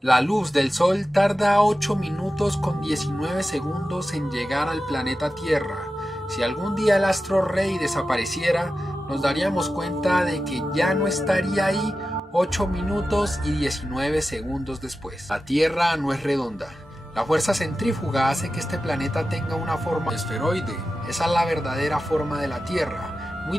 La luz del Sol tarda 8 minutos con 19 segundos en llegar al planeta Tierra. Si algún día el astro rey desapareciera, nos daríamos cuenta de que ya no estaría ahí 8 minutos y 19 segundos después. La Tierra no es redonda. La fuerza centrífuga hace que este planeta tenga una forma esferoide. Esa es la verdadera forma de la Tierra, muy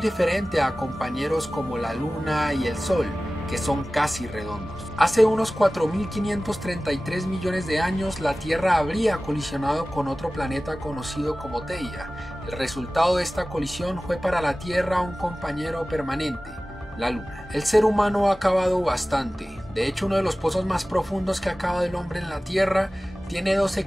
diferente a compañeros como la Luna y el Sol, que son casi redondos. Hace unos 4.533 millones de años la Tierra habría colisionado con otro planeta conocido como Teia. El resultado de esta colisión fue para la Tierra un compañero permanente, la Luna. El ser humano ha acabado bastante. De hecho, uno de los pozos más profundos que ha el hombre en la Tierra tiene 12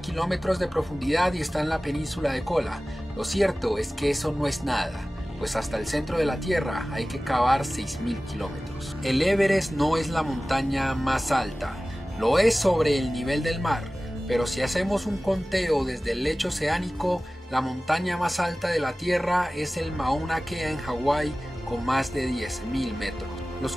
kilómetros de profundidad y está en la península de Kola. Lo cierto es que eso no es nada, pues hasta el centro de la Tierra hay que cavar 6.000 kilómetros. El Everest no es la montaña más alta, lo es sobre el nivel del mar, pero si hacemos un conteo desde el lecho oceánico, la montaña más alta de la Tierra es el Mauna Kea en Hawái con más de 10.000 metros. Los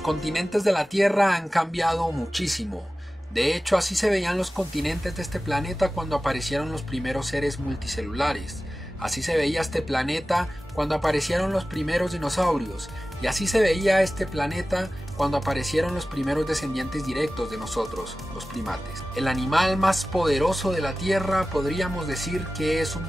continentes de la Tierra han cambiado muchísimo. De hecho, así se veían los continentes de este planeta cuando aparecieron los primeros seres multicelulares. Así se veía este planeta cuando aparecieron los primeros dinosaurios. Y así se veía este planeta cuando aparecieron los primeros descendientes directos de nosotros, los primates. El animal más poderoso de la Tierra podríamos decir que es un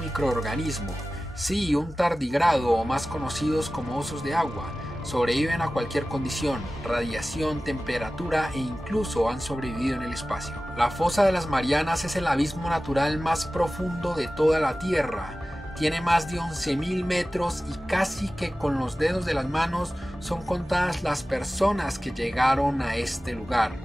microorganismo. Sí, un tardigrado o más conocidos como osos de agua Sobreviven a cualquier condición, radiación, temperatura e incluso han sobrevivido en el espacio. La fosa de las Marianas es el abismo natural más profundo de toda la Tierra. Tiene más de 11.000 metros y casi que con los dedos de las manos son contadas las personas que llegaron a este lugar.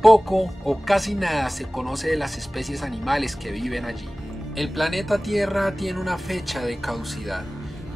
Poco o casi nada se conoce de las especies animales que viven allí. El planeta Tierra tiene una fecha de caducidad.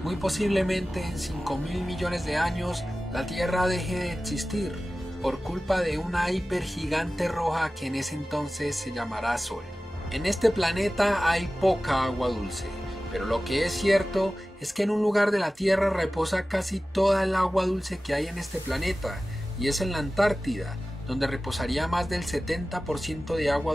Muy posiblemente en 5 mil millones de años la Tierra deje de existir por culpa de una hipergigante roja que en ese entonces se llamará Sol. En este planeta hay poca agua dulce, pero lo que es cierto es que en un lugar de la Tierra reposa casi toda el agua dulce que hay en este planeta, y es en la Antártida, donde reposaría más del 70% de agua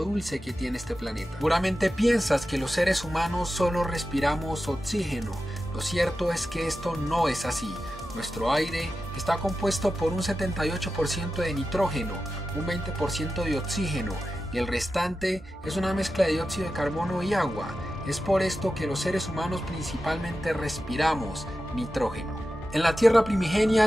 dulce que tiene este planeta. Seguramente piensas que los seres humanos solo respiramos oxígeno, lo cierto es que esto no es así. Nuestro aire está compuesto por un 78% de nitrógeno, un 20% de oxígeno y el restante es una mezcla de dióxido de carbono y agua. Es por esto que los seres humanos principalmente respiramos nitrógeno. En la Tierra primigenia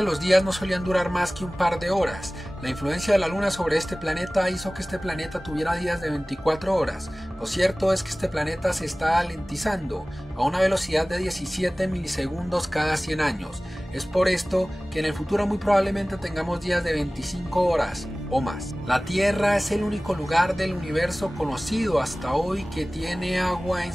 los días no solían durar más que un par de horas. La influencia de la Luna sobre este planeta hizo que este planeta tuviera días de 24 horas. Lo cierto es que este planeta se está alentizando a una velocidad de 17 milisegundos cada 100 años. Es por esto que en el futuro muy probablemente tengamos días de 25 horas o más. La Tierra es el único lugar del universo conocido hasta hoy que tiene agua en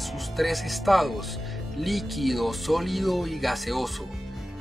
sus tres estados, líquido, sólido y gaseoso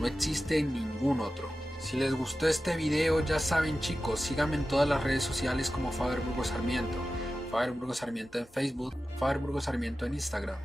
no existe ningún otro. Si les gustó este video ya saben chicos, síganme en todas las redes sociales como Faber Burgos Sarmiento. Faber Burgos Sarmiento en Facebook, Faber Burgos Sarmiento en Instagram,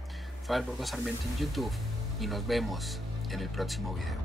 Faber Burgos Sarmiento en YouTube y nos vemos en el próximo video.